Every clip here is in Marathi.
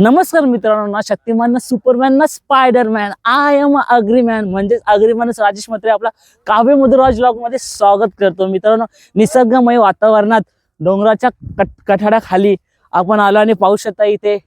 नमस्कार मित्रांनो ना शक्तिमान ना सुपरमॅन ना स्पायडरमॅन. आय एम अग्रीमॅन म्हणजेच अग्रीमॅनच राजेश मत्रे आपला काव्य मधुराज ब्लॉगमध्ये स्वागत करतो. मित्रांनो निसर्गमय वातावरणात डोंगराच्या कट कठाडाखाली आपण आलो आणि पाहू शकता इथे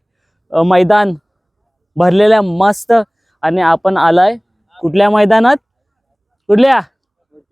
मैदान भरलेल्या मस्त. आणि आपण आलाय कुठल्या मैदानात? कुठल्या?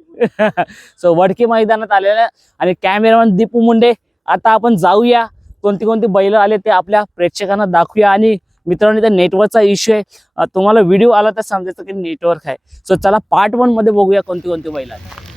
सो वडकी मैदानात आलेल्या आणि कॅमेरामॅन दीपू मुंडे. आता आपण जाऊया. कोणती कोणती बैल आले ते आपल्या प्रेक्षकांना दाखवूया. आणि मित्रांनो त्या नेटवर्कचा इश्यू आहे. तुम्हाला व्हिडिओ आला तर समजायचं की नेटवर्क आहे. सो चला पार्ट वनमध्ये बघूया कोणती कोणती बैल आले.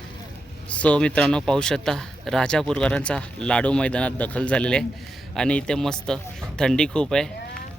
सो मित्रांनो पाहू शकता राजापूरकरांचा लाडू मैदानात दखल झालेली आहे. आणि इथे मस्त थंडी खूप आहे.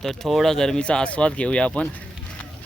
तर थोडा गरमीचा आस्वाद घेऊया आपण.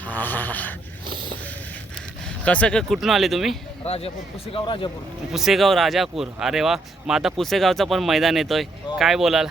हा हा हा. कसं काय कुठून आले तुम्ही? राजापूर पुसेगाव राजापूर. पुसेगाव राजापूर. अरे वा. मग आता पुसेगावचं पण मैदान येतोय. काय बोलाल?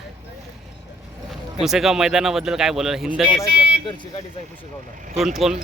पुसेगाव मैदानाबद्दल काय बोलाल? हिंद घरची गाडीच आहे पुसेगावला कोण कोण?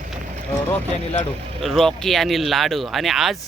रॉकी आणि लाडू. रॉकी आणि लाडू. आणि आज?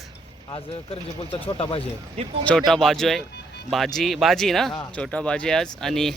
आज करंजी बोलता छोटा भाजी आहे. छोटा बाजू आहे. बाजी बाजी ना? हा. छोटा बाजी आज आणि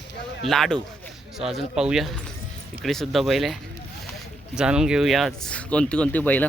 लाडू. सो अजून पाहूया. इकडे सुद्धा बैल आहे. जाणून घेऊया आज कोणती कोणती बैल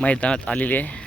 मैदानात आलेली आहे.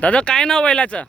दादा काय नाव बैलाचं?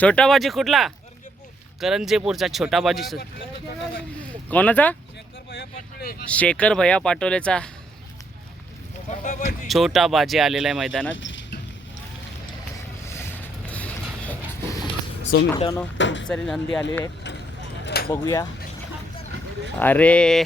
छोटा बाजी कुठला? करंजेपूरचा छोटा बाजी कोणाचा? शेखर भैया पाटोलेचा. छोटा बाजी आलेला आहे मैदानात. सो मित्रांनो खूप सारी नंदी आलेली आहेत बघूया. अरे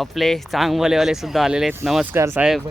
आपले चांगवलेवाले सुद्धा आलेले आहेत. नमस्कार साहेब.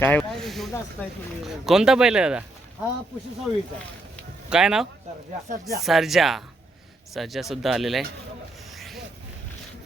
काय कोणता बैल दादा? हा काय नाव? सर्जा. सर्जा. सुद्धा आलेला आहे.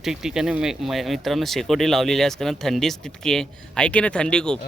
ठिकठिकाणी मित्रांनो शेकोटी लावलेली आहे. कारण थंडीच तितकी आहे. आहे की नाही थंडी खूप?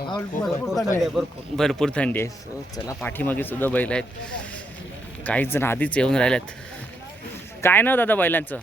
भरपूर थंडी आहे सो चला पाठीमागे सुद्धा बैल आहेत. काही जण आधीच येऊन राहिल्यात काय नाव दादा बैलांचं?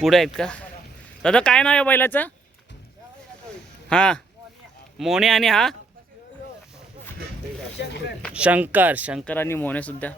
पुढे आहेत का? दादा काय नाव आहे बैलाचं? हां. मोणे आणि हा? शंकर शंकर आणि मोने सुद्धा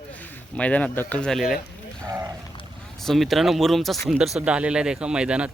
मैदानात दखल झालेले. आहे सो मित्रांनो मुरुमचा सुंदर सुद्धा आलेला आहे देखा मैदानात.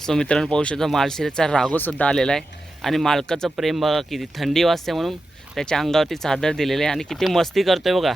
सो मित्रांनो पाहू शकता मालशिरेचा रागो सुद्धा आलेला आहे. आणि मालकाचं प्रेम बघा किती थंडी वाजते म्हणून त्याच्या अंगावरती चादर दिलेली आहे. आणि किती मस्ती करतोय बघा.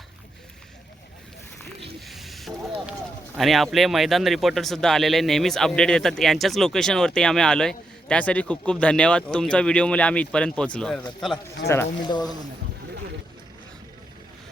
आणि आपले मैदान रिपोर्टर सुद्धा आलेले आहे. नेहमीच अपडेट देतात. यांच्याच लोकेशनवरती आम्ही आलो आहे त्यासाठी खूप खूप धन्यवाद. तुमच्या व्हिडिओमुळे आम्ही इथपर्यंत पोहोचलो. चला.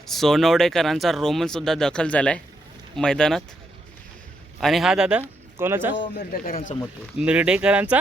सोनवडेकरांचा रोमन सुद्धा दखल झाला आहे मैदानात. आणि हा दादा कोणाचा? मिरडेकरांचा मत मिरडेकरांचा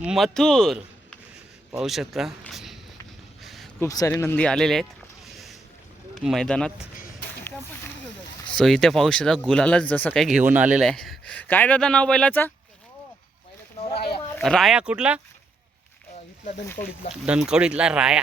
मथुर. पाहू शकता. खूप सारे नंदी आलेले आहेत मैदानात. सो इथे पाहू शकता गुलालाच जसं काही घेऊन आलेलं आहे. काय दादा नाव बैलाचा राया कुठला? इथला धनकवडीतला राया.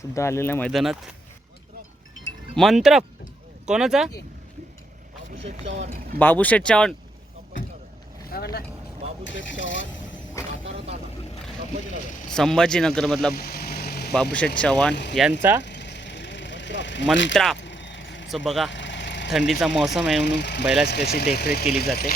सुद्धा आलेला मैदानात. मंत्र! कोणाचा? बाबूशेठ चव्हाण. संभाजीनगरमधला बाबूशेठ चव्हाण यांचा मंत्रा. सो बघा थंडीचा मौसम आहे म्हणून बैलाची कशी देखरेख केली जाते.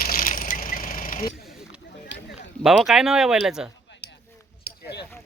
बाबा काय नाव आहे बैलाचं?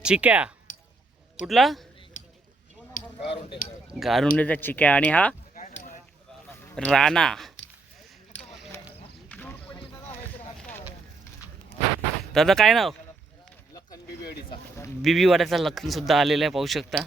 चिक्या. कुठला? गारुंडेचा चिक्या. आणि हा? राणा. दादा काय नाव? बीबीवाड्याचा लखन सुद्धा आलेला आहे पाहू शकता.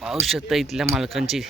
पाहू शकता इथल्या मालकांची.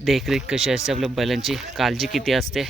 देखरेख कशी असते आपल्या बैलांची? काळजी किती असते?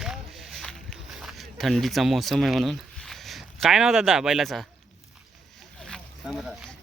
थंडीचा मोसम आहे म्हणून. काय नाव दादा बैलाचा?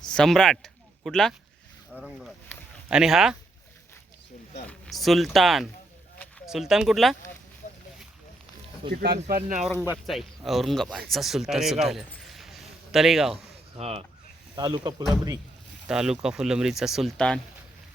सम्राट. कुठला? आणि हा? सुलतान. सुलतान कुठला? पण औरंगाबादचा आहे. औरंगाबादचा सुलतान सुद्धा. तलेगाव हा. तालुका फुलंब्री. तालुका फुलंब्रीचा सुलतान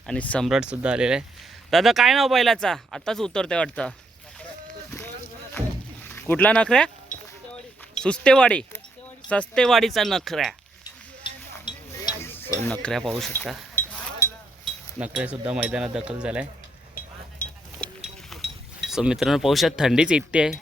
आणि सम्राट सुद्धा आलेला आहे. दादा काय नाव बैलाचा? आताच उतरते वाटतं. कुठला नखऱ्या? सुस्तेवाडी. सस्तेवाडीचा नखऱ्या. नखऱ्या पाहू शकता. नखऱ्या सुद्धा मैदानात दखल झालाय. सो मित्रांनो पाहू शकता थंडीच इतकी आहे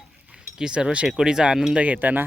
की सर्व शेकोडीचा आनंद घेताना.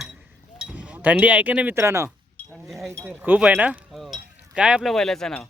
थंडी आहे की नाही मित्रांनो? खूप आहे ना? हो. काय आपल्या बैलाचं नाव?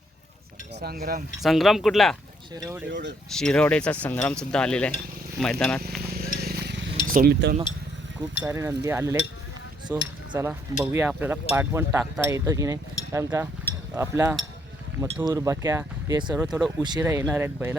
संग्राम. संग्राम कुठला? शिरवडेचा संग्राम सुद्धा आलेला आहे मैदानात. सो मित्रांनो खूप सारे नंदी आलेले आहेत. सो चला बघूया आपल्याला पाठ पण टाकता येतं की नाही. कारण का आपला मथुर बक्या हे सर्व थोडं उशिरा येणार आहेत बैल.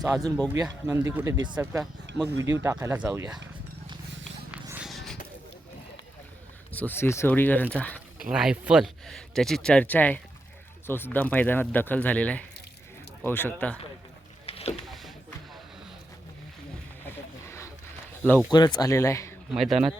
सो अजून बघूया नंदी कुठे दिसतात का. मग व्हिडिओ टाकायला जाऊया. सो सिरसवडीकरांचा रायफल ज्याची चर्चा आहे तो सुद्धा मैदानात दखल झालेला आहे. पाहू शकता. लवकरच आलेला आहे मैदानात.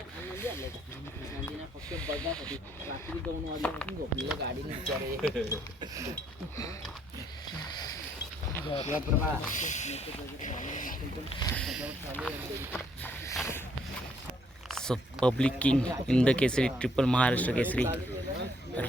So public king in the Kesari triple Maharashtra Kesari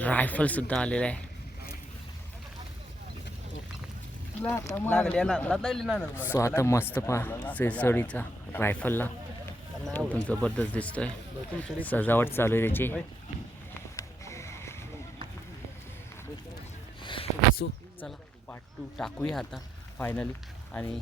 rifle सुद्धा आलेला आहे. सो आता मस्त पहा सेसडीचा रायफलला एकदम जबरदस्त दिसतोय. सजावट चालू आहे त्याची. सो चला पार्ट टू टाकूया आता फायनली आणि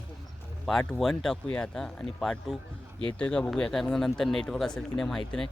पार्ट वन टाकूया आता. आणि पार्ट टू येतोय का बघूया. कारण का नंतर नेटवर्क असेल की नाही माहिती नाही.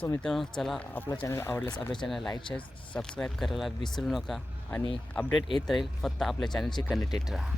सो मित्रांनो चला आपलं चॅनल आवडल्यास आपल्या चॅनल लाईक शेअर सबस्क्राईब करायला विसरू नका. आणि अपडेट येत राहील. फक्त आपल्या चॅनलशी कनेक्टेड राहा.